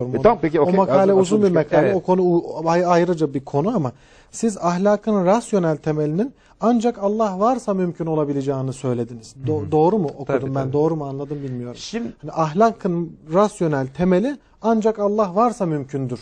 E, tamam peki o okey. makale Hazır- uzun bir makale. Evet. O konu ayrıca bir konu ama siz ahlakın rasyonel temelinin ancak Allah varsa mümkün olabileceğini söylediniz. Do- doğru mu okudum Tabii, ben? tabii. Doğru mu anladım bilmiyorum. Şimdi Hani ahlakın rasyonel temeli ancak Allah varsa mümkündür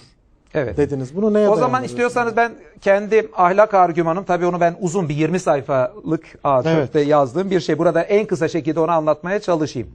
evet. dediniz. Bunu neye O zaman istiyorsanız ben kendi ahlak argümanım tabii onu ben uzun bir 20 sayfalık A4'te Evet. yazdığım bir şey. Burada en kısa şekilde onu anlatmaya çalışayım.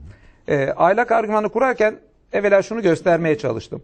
Ee, ahlak argümanı kurarken evvela şunu göstermeye çalıştım.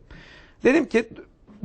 Dedim ki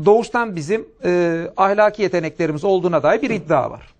doğuştan bizim e, ahlaki yeteneklerimiz olduğuna dair bir iddia var.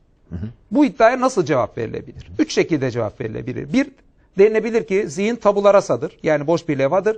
Bu iddiaya nasıl cevap verilebilir? Üç şekilde cevap verilebilir. Bir, denilebilir ki zihin tabulara sadır. Yani boş bir levadır.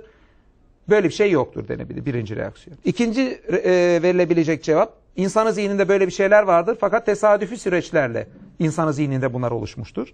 Böyle bir şey yoktur denebilir birinci reaksiyon. İkinci e, verilebilecek cevap insanın zihninde böyle bir şeyler vardır fakat tesadüfi süreçlerle insanın zihninde bunlar oluşmuştur.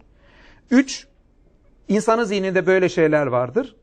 Üç, insanın zihninde böyle şeyler vardır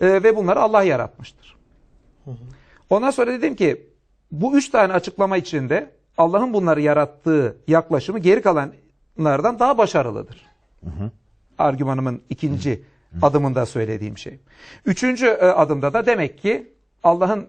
e, ve bunları Allah yaratmıştır. Ondan sonra dedim ki bu üç tane açıklama içinde Allah'ın bunları yarattığı yaklaşımı geri kalanlardan daha başarılıdır argümanımın ikinci adımında söylediğim şey. Üçüncü e, adımda da demek ki Allah'ın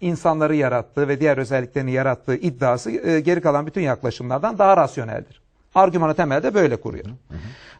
insanları yarattığı ve diğer özelliklerini yarattığı iddiası e, geri kalan bütün yaklaşımlardan daha rasyoneldir. Argümanı temelde böyle kuruyor.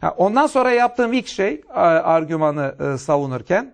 Ha, ondan sonra yaptığım ilk şey argümanı e, savunurken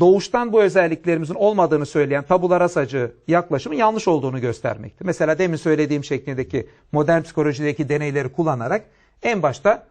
doğuştan bu özelliklerimizin olmadığını söyleyen tabulara sacı yaklaşımın yanlış olduğunu göstermekti. Mesela demin söylediğim şeklindeki modern psikolojideki deneyleri kullanarak en başta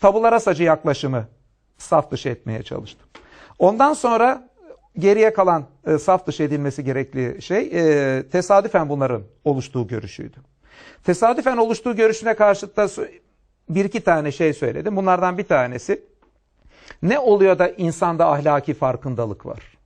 tabulara sacı yaklaşımı saf dışı etmeye çalıştım. Ondan sonra geriye kalan e, saf dışı edilmesi gerekli şey e, tesadüfen bunların oluştuğu görüşüydü. Tesadüfen oluştuğu görüşüne karşıt da bir iki tane şey söyledim. Bunlardan bir tanesi ne oluyor da insanda ahlaki farkındalık var?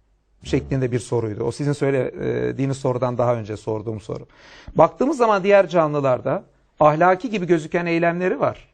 Şeklinde bir soruydu. O sizin söylediğiniz sorudan daha önce sorduğum soru. Baktığımız zaman diğer canlılarda ahlaki gibi gözüken eylemleri var.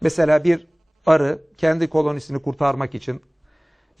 Mesela bir arı kendi kolonisini kurtarmak için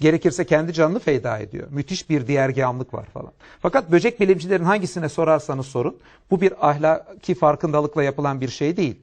gerekirse kendi canını feda ediyor. Müthiş bir diğergâmlık var falan. Fakat böcek bilimcilerin hangisine sorarsanız sorun bu bir ahlaki farkındalıkla yapılan bir şey değil.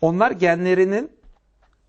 Onlar genlerinin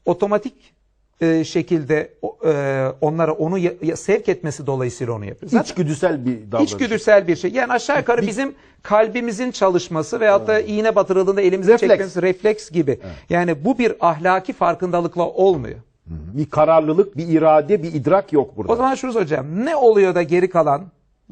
otomatik e, şekilde e, onlara onu ya- ya- sevk etmesi dolayısıyla onu yapıyor. Zaten İçgüdüsel bir davranış. içgüdüsel bir şey. Yani aşağı yukarı bizim kalbimizin çalışması veyahut da iğne batırıldığında elimizin Refleks. çekmesi refleks gibi. Yani bu bir ahlaki farkındalıkla olmuyor. Bir kararlılık, bir irade, bir idrak yok burada. O zaman şunu soracağım. Ne oluyor da geri kalan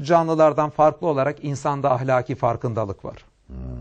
canlılardan farklı olarak insanda ahlaki farkındalık var?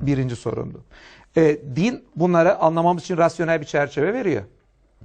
Birinci sorumdu. E, din bunları anlamamız için rasyonel bir çerçeve veriyor.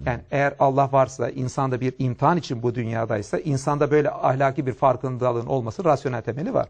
Yani eğer Allah varsa, insanda bir imtihan için bu dünyadaysa, insanda böyle ahlaki bir farkındalığın olması rasyonel temeli var.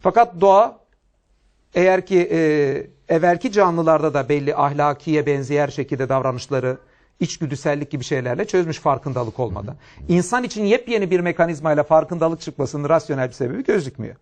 Fakat doğa eğer ki e, evvelki canlılarda da belli ahlakiye benzeyer şekilde davranışları içgüdüsellik gibi şeylerle çözmüş farkındalık olmadan. İnsan için yepyeni bir mekanizmayla farkındalık çıkmasının rasyonel bir sebebi gözükmüyor.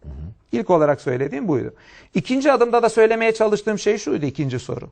İlk olarak söylediğim buydu. İkinci adımda da söylemeye çalıştığım şey şuydu ikinci soru.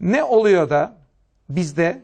Ne oluyor da bizde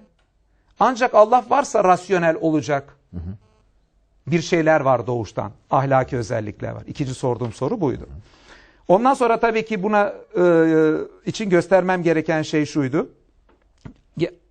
ancak Allah varsa rasyonel olacak bir şeyler var doğuştan. Ahlaki özellikler var. İkinci sorduğum soru buydu. Ondan sonra tabii ki buna e, için göstermem gereken şey şuydu.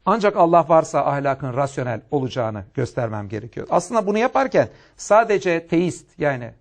Ancak Allah varsa ahlakın rasyonel olacağını göstermem gerekiyor. Aslında bunu yaparken sadece teist yani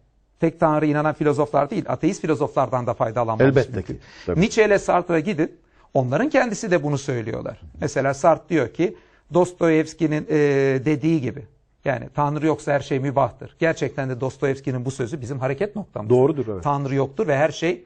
tek tanrı inanan filozoflar değil ateist filozoflardan da faydalanmamız Elbette mümkün. ki, tabii. Nietzsche ile Sartre'a gidin onların kendisi de bunu söylüyorlar. Mesela Sartre diyor ki Dostoyevski'nin e, dediği gibi yani Tanrı yoksa her şey mübahtır. Gerçekten de Dostoyevski'nin bu sözü bizim hareket noktamız. Doğrudur, evet. Tanrı yoktur ve her şey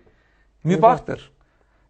mübahtır.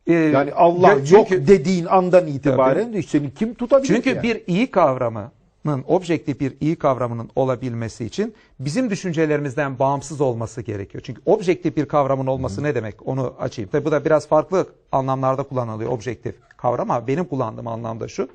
Ee, Yani Allah yok çünkü- dediğin andan itibaren de seni kim tutabilir çünkü yani? bir iyi kavramının, objektif bir iyi kavramının olabilmesi için bizim düşüncelerimizden bağımsız olması gerekiyor. Çünkü objektif bir kavramın olması ne demek? Onu açayım. Tabi bu da biraz farklı anlamlarda kullanılıyor objektif kavram ama benim kullandığım anlamda şu.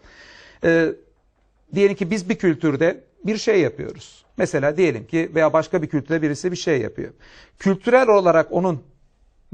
Ee, diyelim ki biz bir kültürde bir şey yapıyoruz. Mesela diyelim ki veya başka bir kültürde birisi bir şey yapıyor. Kültürel olarak onun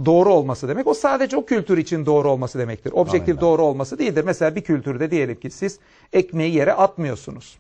doğru olması demek o sadece o kültür için doğru olması demektir. Objektif doğru olması değildir. Mesela bir kültürde diyelim ki siz ekmeği yere atmıyorsunuz.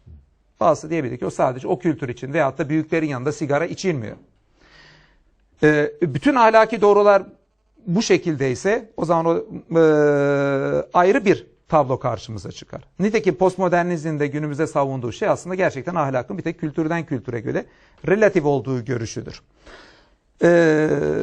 Bazısı diyebilir ki o sadece o kültür için veyahut da büyüklerin yanında sigara içilmiyor. Ee, bütün ahlaki doğrular bu şekildeyse o zaman o e, ayrı bir tablo karşımıza çıkar. Nitekim postmodernizmin de günümüzde savunduğu şey aslında gerçekten ahlakın bir tek kültürden kültüre göre relatif olduğu görüşüdür. Ee,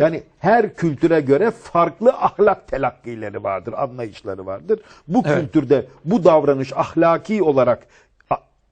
Yani her kültüre göre farklı ahlak telakkileri vardır, anlayışları vardır. Bu Evet. kültürde bu davranış ahlaki olarak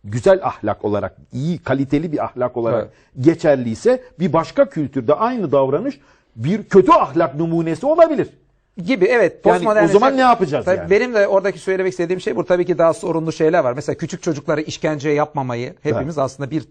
güzel ahlak olarak, iyi kaliteli bir ahlak olarak geçerliyse bir başka kültürde aynı davranış bir kötü ahlak numunesi olabilir. Gibi evet. Yani o zaman ne yapacağız Tabii yani? Benim de oradaki söylemek istediğim şey bu tabii ki daha sorunlu şeyler var. Mesela küçük çocuklara işkence yapmamayı hepimiz aslında bir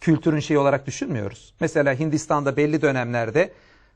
kültürün şeyi olarak düşünmüyoruz. Mesela Hindistan'da belli dönemlerde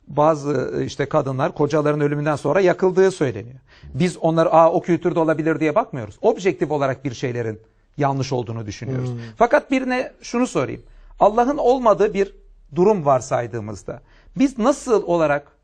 bazı işte kadınlar kocaların ölümünden sonra yakıldığı söyleniyor. Biz onları Aa, o kültürde olabilir diye bakmıyoruz. Objektif olarak bir şeylerin yanlış olduğunu düşünüyoruz. Fakat birine şunu sorayım. Allah'ın olmadığı bir durum varsaydığımızda biz nasıl olarak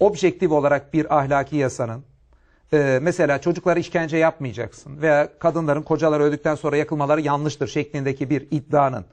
objektif olarak bir ahlaki yasanın e, mesela çocuklara işkence yapmayacaksın veya kadınların kocaları öldükten sonra yakılmaları yanlıştır şeklindeki bir iddianın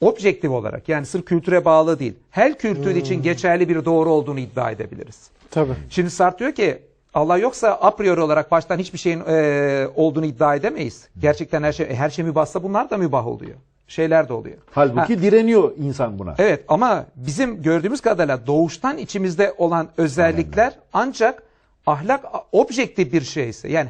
objektif olarak yani sırf kültüre bağlı değil her kültür için geçerli bir doğru olduğunu iddia edebiliriz. Tabii. Şimdi Sartre diyor ki Allah yoksa a priori olarak baştan hiçbir şeyin e, olduğunu iddia edemeyiz. Gerçekten her şey her şey mübahsa bunlar da mübah oluyor. Şeyler de oluyor. Halbuki direniyor insan buna. Evet ama bizim gördüğümüz kadarıyla doğuştan içimizde olan özellikler ancak ahlak objektif bir şeyse yani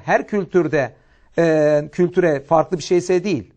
her kültürde e, kültüre farklı bir şeyse değil.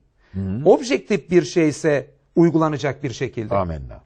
Objektif bir şeyse uygulanacak bir şekilde. Amenna.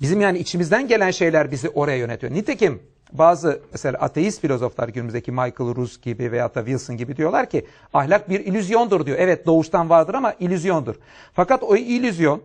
Bizim yani içimizden gelen şeyler bizi oraya yönetiyor. Nitekim bazı mesela ateist filozoflar günümüzdeki Michael Ruse gibi veya da Wilson gibi diyorlar ki ahlak bir illüzyondur diyor. Evet doğuştan vardır ama illüzyondur. Fakat o illüzyon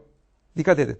dikkat edin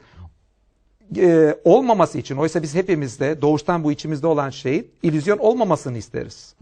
e, olmaması için oysa biz hepimizde doğuştan bu içimizde olan şeyin illüzyon olmamasını isteriz.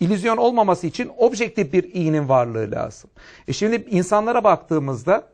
İllüzyon olmaması için objektif bir iyinin varlığı lazım. E şimdi insanlara baktığımızda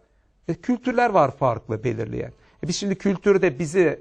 e, kültürler var farklı belirleyen. E biz şimdi kültürde bizi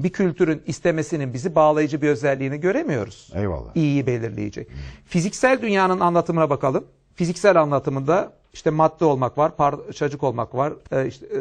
bir kültürün istemesinin bizi bağlayıcı bir özelliğini göremiyoruz. Eyvallah. İyiyi belirleyici. Fiziksel dünyanın anlatımına bakalım. Fiziksel anlatımında işte madde olmak var, parçacık olmak var, e, işte e,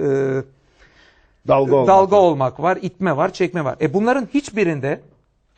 Dalga olmak. dalga olmak var, itme var, çekme var. E bunların hiçbirinde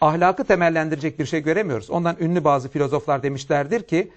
ahlakı temellendirecek bir şey göremiyoruz. Ondan ünlü bazı filozoflar demişlerdir ki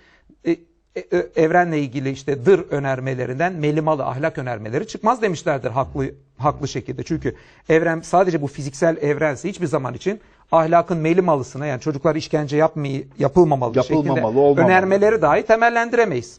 e, e, e, evrenle ilgili işte dır önermelerinden melimalı ahlak önermeleri çıkmaz demişlerdir haklı haklı şekilde. Çünkü evren sadece bu fiziksel evrense hiçbir zaman için ahlakın melimalısına yani çocuklar işkence yapmayı yapılmamalı, Yapılmamalı, olmamalı. önermeleri dahi temellendiremeyiz.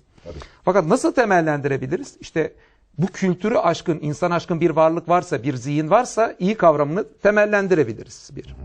Fakat nasıl temellendirebiliriz? İşte bu kültürü aşkın, insan aşkın bir varlık varsa, bir zihin varsa iyi kavramını temellendirebiliriz. Bir.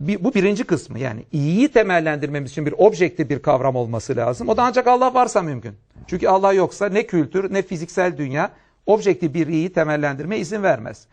Bir- bu birinci kısmı yani iyiyi temellendirmemiz için bir objektif bir kavram olması lazım. O da ancak Allah varsa mümkün. Çünkü Allah yoksa ne kültür ne fiziksel dünya objektif bir iyiyi temellendirmeye izin vermez.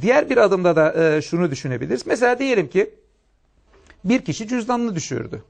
Diğer bir adımda da e, şunu düşünebiliriz. Mesela diyelim ki bir kişi cüzdanını düşürdü.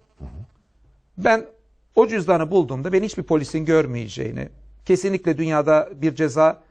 Ben o cüzdanı bulduğumda beni hiçbir polisin görmeyeceğini, kesinlikle dünyada bir ceza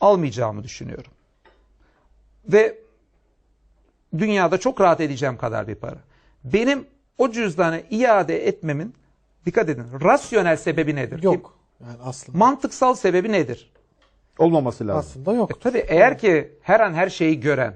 almayacağımı düşünüyorum. Ve dünyada çok rahat edeceğim kadar bir para. Benim o cüzdanı iade etmemin, dikkat edin, rasyonel sebebi nedir? Yok. Yani aslında Mantıksal sebebi nedir? Olmaması lazım. aslında yok. E, tabii eğer ki her an her şeyi gören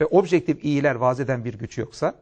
ve objektif iyiler vaaz eden bir güç yoksa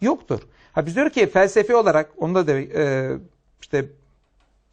yoktur. Ha biz diyor ki felsefi olarak onda da e, işte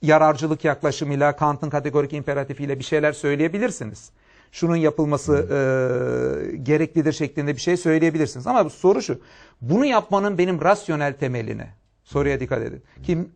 yararcılık yaklaşımıyla Kant'ın kategorik imperatifiyle bir şeyler söyleyebilirsiniz. Şunun yapılması e, gereklidir şeklinde bir şey söyleyebilirsiniz. Ama soru şu. Bunu yapmanın benim rasyonel temeline. Soruya dikkat edin. Kim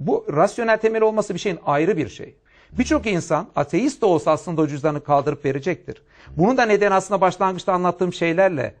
bu rasyonel temel olması bir şeyin ayrı bir şey. Birçok insan ateist de olsa aslında o cüzdanı kaldırıp verecektir. Bunun da nedeni aslında başlangıçta anlattığım şeylerle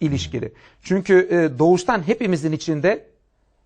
ilişkili. Çünkü e, doğuştan hepimizin içinde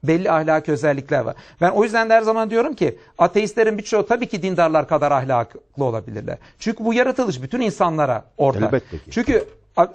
belli ahlaki özellikler var. Ben o yüzden de her zaman diyorum ki ateistlerin birçoğu tabii ki dindarlar kadar ahlaklı olabilirler. Çünkü bu yaratılış bütün insanlara ortak. Elbette ki. Çünkü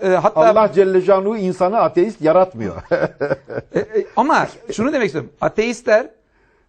e, hatta Allah Celle Canuhu insanı ateist yaratmıyor. E, e, ama şunu demek istiyorum. Ateistler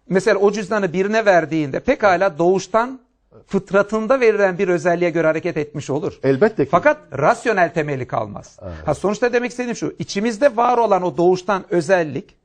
mesela o cüzdanı birine verdiğinde pekala doğuştan fıtratında verilen bir özelliğe göre hareket etmiş olur. Elbette ki. Fakat rasyonel temeli kalmaz. Ha, sonuçta demek istediğim şu. içimizde var olan o doğuştan özellik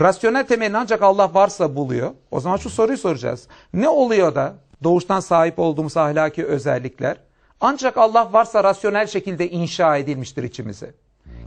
rasyonel temelini ancak Allah varsa buluyor. O zaman şu soruyu soracağız. Ne oluyor da doğuştan sahip olduğumuz ahlaki özellikler ancak Allah varsa rasyonel şekilde inşa edilmiştir içimize.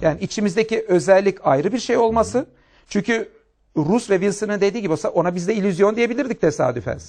Yani içimizdeki özellik ayrı bir şey olması. Çünkü Rus ve Wilson'ın dediği gibi olsa ona biz de illüzyon diyebilirdik tesadüfen.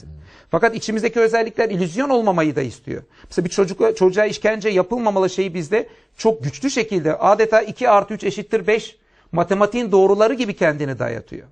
Fakat içimizdeki özellikler illüzyon olmamayı da istiyor. Mesela bir çocuk, çocuğa işkence yapılmamalı şeyi bizde çok güçlü şekilde adeta 2 artı 3 eşittir 5 matematiğin doğruları gibi kendini dayatıyor.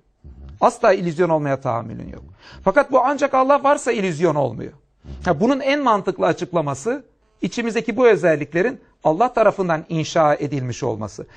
Asla illüzyon olmaya tahammülün yok. Fakat bu ancak Allah varsa illüzyon olmuyor. Ha, bunun en mantıklı açıklaması içimizdeki bu özelliklerin Allah tarafından inşa edilmiş olması.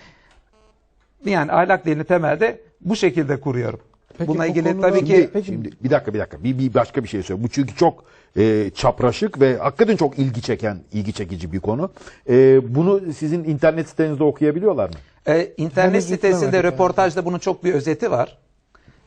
Yani ahlak dilini temelde bu şekilde kuruyorum. Peki Bununla bu ilgili konuda- tabii Şimdi, ki Peki- şimdi bir dakika bir dakika bir, bir başka bir şey söyleyeyim. Bu çünkü çok e, çapraşık ve hakikaten çok ilgi çeken, ilgi çekici bir konu. E, bunu sizin internet sitenizde okuyabiliyorlar mı? e, internet Henüz sitesinde röportajda bunun çok bir özeti var.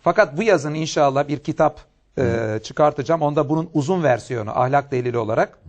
Fakat bu yazın inşallah bir kitap e, çıkartacağım. Onda bunun uzun versiyonu ahlak delili olarak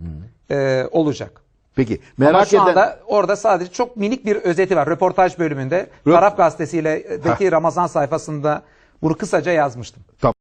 e, olacak. Peki Ama merak şu eden anda orada sadece çok minik bir özeti var. Röportaj bölümünde Taraf Gazetesi'yle deki Ramazan sayfasında bunu kısaca yazmıştım. Tamam.